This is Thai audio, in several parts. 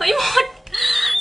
เฮ้ยหมด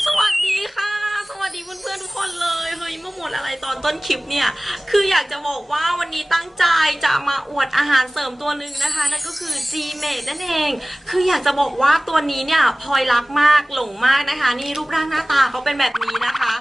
สวัสดีค่ะ สวัสดีเพื่อนๆทุกคนเลยเฮ้ยเมื่อหมดอะไรตอนต้นคลิปเนี่ย คืออยากจะบอกว่าวันนี้ตั้งใจจะมาอวดอาหารเสริมตัวหนึ่งนะคะ นั่นก็คือ G m a d e นั่นเอง คืออยากจะบอกว่าตัวนี้เนี่ยพลอยรักมากหลงมากนะคะ นี่รูปร่างหน้าตาเขาเป็นแบบนี้นะคะ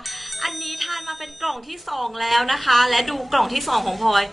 อันนี้ทานมาเป็นกล่องที่สองแล้วนะคะ และดูกล่องที่สองของพลอย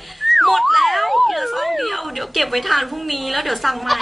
หมดแล้วเหลือซองเดียวเดี๋ยวเก็บไว้ทานพรุ่งนี้แล้วเดี๋ยวสั่งใหม่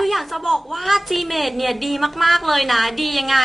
คืออยากจะบอกว่า g m a d e เนี่ยดีมากๆเลยนะ ดียังไง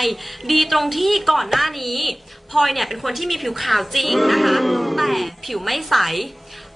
ดีตรงที่ก่อนหน้านี้พลอยเนี่ยเป็นคนที่มีผิวขาวจริงนะคะ แต่ผิวไม่ใส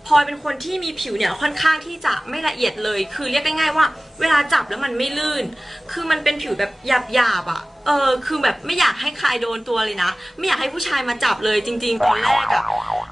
พลอยเป็นคนที่มีผิวเนี่ยค่อนข้างที่จะไม่ละเอียดเลย คือเรียกง่ายๆว่า เวลาจับแล้วมันไม่ลื่น คือมันเป็นผิวแบบหยาบๆอะ่ะ เออ คือแบบไม่อยากให้ใครโดนตัวเลยนะ ไม่อยากให้ผู้ชายมาจับเลยจริง ๆ ตอนแรกอะ่ะ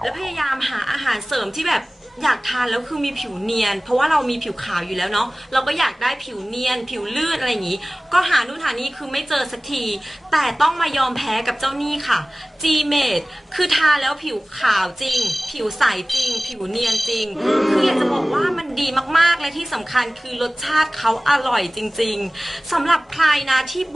แล้วพยายามหาอาหารเสริมที่แบบ อยากทานแล้วคือมีผิวเนียน เพราะว่าเรามีผิวขาวอยู่แล้วเนาะเราก็อยากได้ผิวเนียน ผิวลื่นอะไรอย่างนี้ ก็หานู่นหานี่คือไม่เจอสักที แต่ต้องมายอมแพ้กับเจ้านี่ค่ะ G m a d e คือทาแล้วผิวขาวจริง ผิวใสจริง ผิวเนียนจริง คืออยากจะบอกว่ามันดีมากๆและที่สำคัญคือรสชาติเขาอร่อยจริง ๆสำหรับใครนะที่เ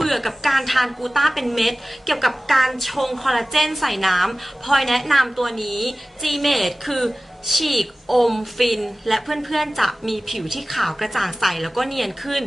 บื่อกับการทานกูต้าเป็นเม็ด เกี่ยวกับการชงคอลลาเจนใส่น้ำพลอยแนะนำตัวนี้ G m a d e คือฉีกอมฟิน และเพื่อนๆจะมีผิวที่ขาวกระจ่างใสแล้วก็เนียนขึ้น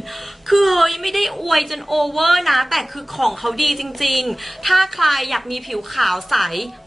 คือเฮ้ยไม่ได้อวยจนโอเวอร์นะ แต่คือของเขาดีจริงๆ ถ้าใครอยากมีผิวขาวใส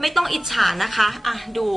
ไม่ต้องอิจฉานะคะอะดู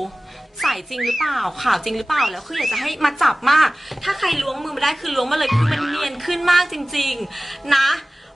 ใสจริงหรือเปล่าขาวจริงหรือเปล่าแล้วคืออยากจะให้มาจับมาก ถ้าใครล้วงมือมาได้คือล้วงมาเลยคือมันเนียนขึ้นมากจริง ๆ นะ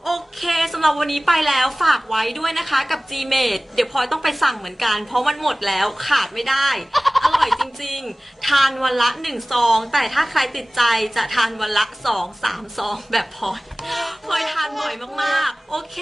โอเคสำหรับวันนี้ไปแล้วฝากไว้ด้วยนะคะกับ g m a d e เดี๋ยวพลอยต้องไปสั่งเหมือนกัน เพราะมันหมดแล้วขาดไม่ได้ อร่อยจริง ๆ ทานวันละ1ซองแต่ถ้าใครติดใจจะทานวันละ2 3ซองแบบพลอยพลอยทานบ่อยมากๆ โอเค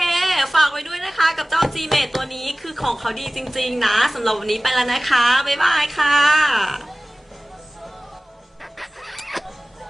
ฝากไว้ด้วยนะคะกับเจ้า g m a d e ตัวนี้คือของเขาดีจริง ๆ นะสำหรับวันนี้ไปแล้วนะคะ บ๊ายบายค่ะ